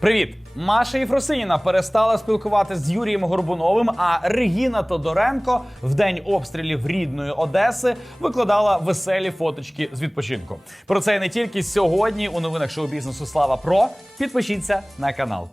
Привіт! Маша Єфросиніна перестала спілкуватися з Юрієм Горбуновим, а Регіна Тодоренко в день обстрілів рідної Одеси викладала веселі фоточки з відпочинку. Про це і не тільки сьогодні у новинах шоу бізнесу Слава Про. Підпишіться на канал.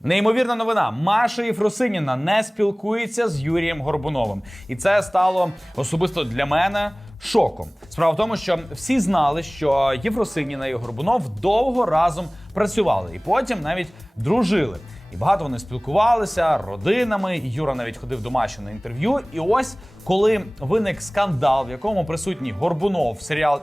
Неймовірна новина. Маша Єфросиніна не спілкується з Юрієм Горбуновим, і це стало особисто для мене шоком. Справа в тому, що всі знали, що Єфросиніна і Горбунов довго разом працювали, і потім навіть дружили. І багато вони спілкувалися родинами. Юра навіть ходив до Маші на інтерв'ю. І ось коли виник скандал, в якому присутній Горбунов, серіал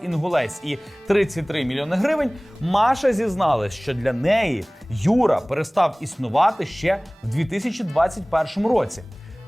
Інгулець і 33 мільйони гривень, Маша зізналась, що для неї Юра перестав існувати ще в 2021 році.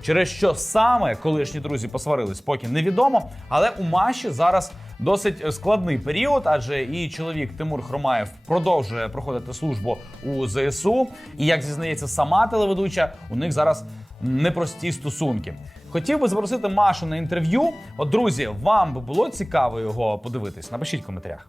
Через що саме колишні друзі посварились, поки невідомо. Але у Маші зараз досить складний період, адже і чоловік Тимур Хромаєв продовжує проходити службу у ЗСУ. І як зізнається сама телеведуча, у них зараз непрості стосунки. Хотів би запросити Машу на інтерв'ю. От, друзі, вам би було цікаво його подивитись? Напишіть в коментарях.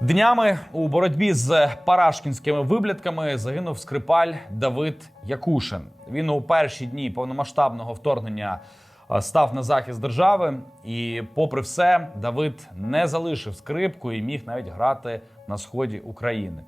Днями у боротьбі з парашкінськими виблядками загинув скрипаль Давид Якушин. Він у перші дні повномасштабного вторгнення е, став на захист держави, і, попри все, Давид не залишив скрипку і міг навіть грати на сході України.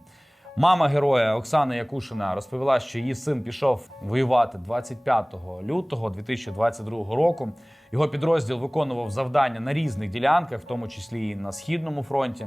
Мама героя Оксана Якушина розповіла, що її син пішов воювати 25 лютого 2022 року. Його підрозділ виконував завдання на різних ділянках, в тому числі і на східному фронті.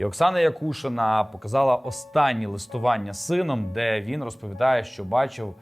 І Оксана Якушина показала останнє листування сином, де він розповідає, що бачив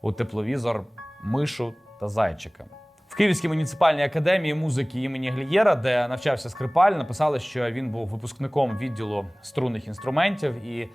у тепловізор мишу та зайчика. В Київській муніципальній академії музики імені Глієра, де навчався скрипаль, написали, що він був випускником відділу струнних інструментів і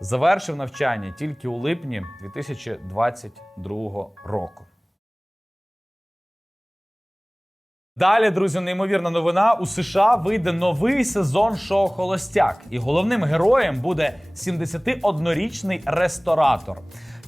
завершив навчання тільки у липні 2022 року. Далі, друзі, неймовірна новина. У США вийде новий сезон шоу Холостяк, і головним героєм буде 71-річний ресторатор.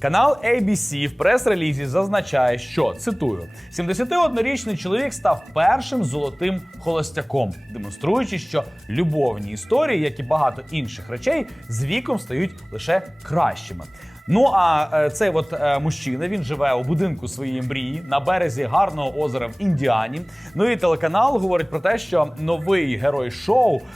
Канал ABC в прес-релізі зазначає, що цитую: 71-річний чоловік став першим золотим холостяком, демонструючи, що любовні історії, як і багато інших речей, з віком стають лише кращими. Ну а е, цей от е, мужчина він живе у будинку своєї мрії на березі гарного озера в Індіані. Ну і телеканал говорить про те, що новий герой шоу,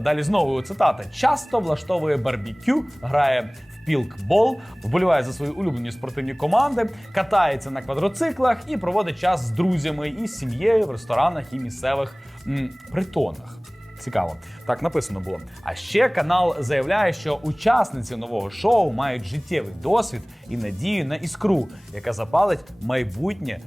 далі знову цитата, часто влаштовує барбікю, грає пілкбол, вболіває за свої улюблені спортивні команди, катається на квадроциклах і проводить час з друзями і сім'єю в ресторанах і місцевих м, притонах. Цікаво, так написано було. А ще канал заявляє, що учасниці нового шоу мають життєвий досвід і надію на іскру, яка запалить майбутнє,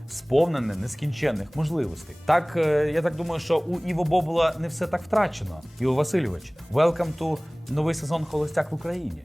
сповнене нескінченних можливостей. Так е, я так думаю, що у Іво Бобула не все так втрачено. Іво Васильович, welcome to новий сезон Холостяк в Україні.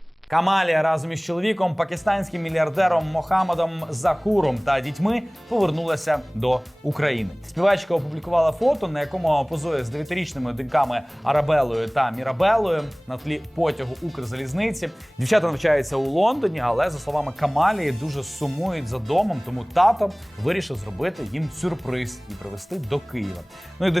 Камалія разом із чоловіком, пакистанським мільярдером Мохаммадом Закуром та дітьми повернулася до України. Співачка опублікувала фото, на якому позує з дев'ятирічними доньками Арабелою та Мірабелою на тлі потягу Укрзалізниці. Дівчата навчаються у Лондоні, але за словами Камалії дуже сумують за домом, тому тато вирішив зробити їм сюрприз і привезти до Києва. Ну і до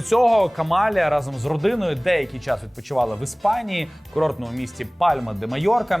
цього Камалія разом з родиною деякий час відпочивала в Іспанії, в курортному місті Пальма де Майорка.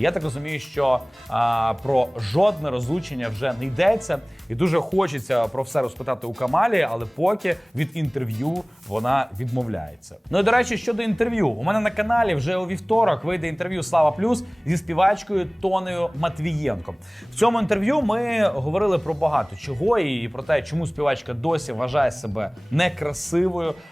І я так розумію, що а, про жодне розлучення вже не йдеться, і дуже хочеться про все розпитати у Камалі, але поки від інтерв'ю вона відмовляється. Ну і до речі, щодо інтерв'ю, у мене на каналі вже у вівторок вийде інтерв'ю Слава Плюс зі співачкою Тонею Матвієнко. В цьому інтерв'ю ми говорили про багато чого і про те, чому співачка досі вважає себе некрасивою,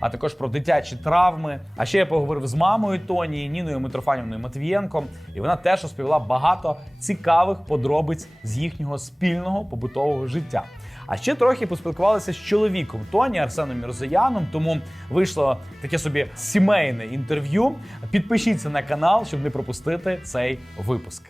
а також про дитячі травми. А ще я поговорив з мамою Тоні Ніною Митрофанівною Матвієнко, і вона теж розповіла багато цікавих подробиць з їхнього спільного побутового життя. А ще трохи поспілкувалися з чоловіком Тоні Арсеном Мірзояном. Тому вийшло таке собі сімейне інтерв'ю. Підпишіться на канал, щоб не пропустити цей випуск.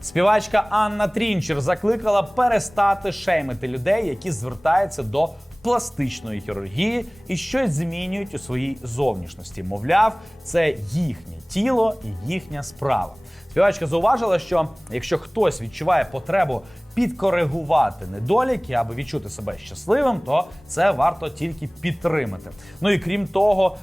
Співачка Анна Трінчер закликала перестати шеймити людей, які звертаються до пластичної хірургії і щось змінюють у своїй зовнішності. Мовляв, це їхнє тіло і їхня справа. Співачка зауважила, що якщо хтось відчуває потребу підкоригувати недоліки, аби відчути себе щасливим, то це варто тільки підтримати. Ну і крім того,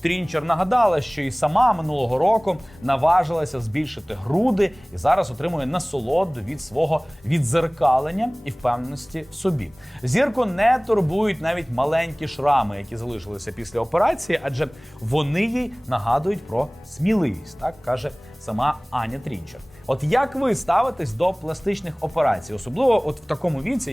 Трінчер нагадала, що і сама минулого року наважилася збільшити груди і зараз отримує насолоду від свого відзеркалення і впевненості в собі. Зірку не турбують навіть маленькі шрами, які залишилися після операції, адже вони їй нагадують про сміливість, так каже сама Аня Трінчер. От як ви ставитесь до пластичних операцій, особливо от в такому віці,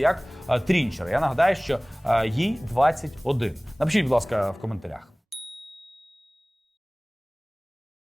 як е, Трінчер? Я нагадаю, що е, їй 21. Напишіть, будь ласка, в коментарях.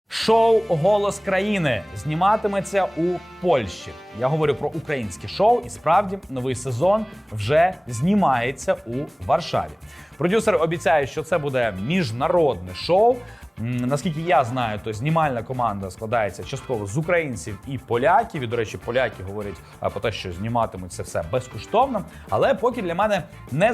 Шоу Голос країни зніматиметься у Польщі. Я говорю про українське шоу, і справді новий сезон вже знімається у Варшаві. Продюсер обіцяє, що це буде міжнародне шоу. Наскільки я знаю, то знімальна команда складається частково з українців і поляків. І, до речі, поляки говорять про те, що зніматимуть це все безкоштовно. Але поки для мене не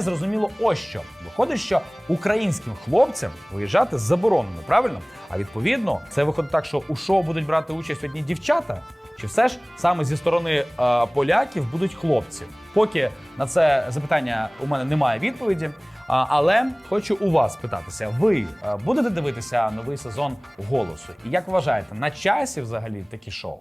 зрозуміло ось що. Виходить, що українським хлопцям виїжджати заборонено, правильно? А відповідно, це виходить так, що у шоу будуть брати участь одні дівчата. Чи все ж саме зі сторони е, поляків будуть хлопці? Поки на це запитання у мене немає відповіді. А, але хочу у вас питатися: ви е, будете дивитися новий сезон голосу? І як вважаєте, на часі взагалі такі шоу?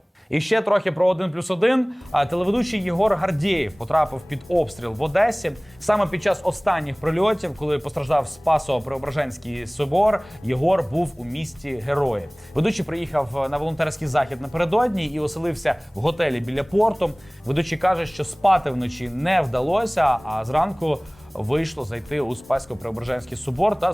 І ще трохи про 1 плюс 1. А, Телеведучий Єгор Гардієв потрапив під обстріл в Одесі. Саме під час останніх прильотів, коли постраждав Спасо-Преображенський собор, Єгор був у місті Герої. Ведучий приїхав на волонтерський захід напередодні і оселився в готелі біля порту. Ведучий каже, що спати вночі не вдалося, а зранку вийшло зайти у Спасько-Преображенський собор та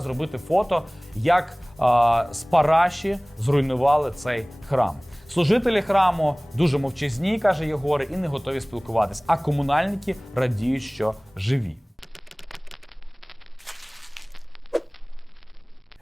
зробити фото, як а, з параші зруйнували цей храм. Служителі храму дуже мовчазні, каже Єгор, і не готові спілкуватись. А комунальники радіють, що живі.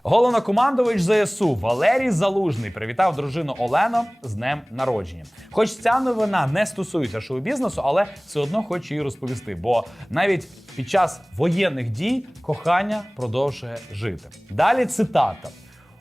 Головнокомандувач ЗСУ Валерій Залужний привітав дружину Олену з днем народження. Хоч ця новина не стосується шоу-бізнесу, але все одно хочу її розповісти. Бо навіть під час воєнних дій кохання продовжує жити. Далі цитата.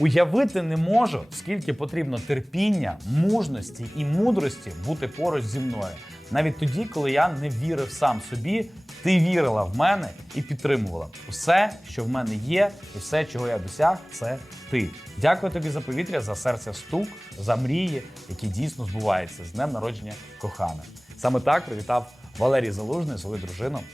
Уявити не можу, скільки потрібно терпіння, мужності і мудрості бути поруч зі мною. Навіть тоді, коли я не вірив сам собі, ти вірила в мене і підтримувала. Усе, що в мене є, і все, чого я досяг, це ти. Дякую тобі за повітря, за серце стук, за мрії, які дійсно збуваються з днем народження кохана. Саме так привітав Валерій Залужний свою дружину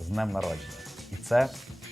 з днем народження. І це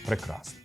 прекрасно.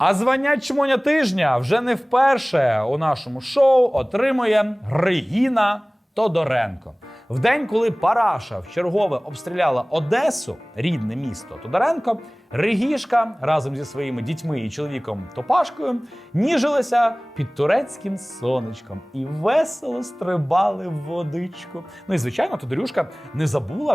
А звання чмоня тижня вже не вперше у нашому шоу отримує Регіна Тодоренко. В день, коли Параша в чергове обстріляла Одесу, рідне місто Тодоренко, Регішка разом зі своїми дітьми і чоловіком Топашкою ніжилися під турецьким сонечком і весело стрибали в водичку. Ну і звичайно, Тодорюшка не забула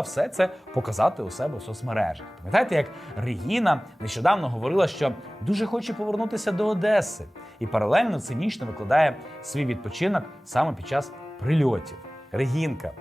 все це показати у себе в соцмережах. Пам'ятаєте, як Регіна нещодавно говорила, що дуже хоче повернутися до Одеси, і паралельно цинічно викладає свій відпочинок саме під час прильотів. Регінка,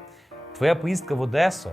твоя поїздка в Одесу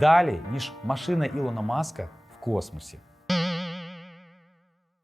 далі, ніж машина Ілона Маска в космосі.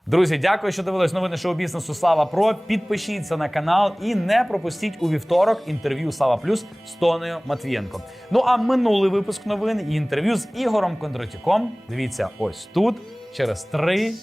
Друзі, дякую, що дивились новини шоу бізнесу Слава Про. Підпишіться на канал і не пропустіть у вівторок інтерв'ю Слава Плюс з Тонею Матвієнко. Ну а минулий випуск новин і інтерв'ю з Ігорем Кондратюком. Дивіться ось тут через 3,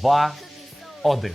2, 1.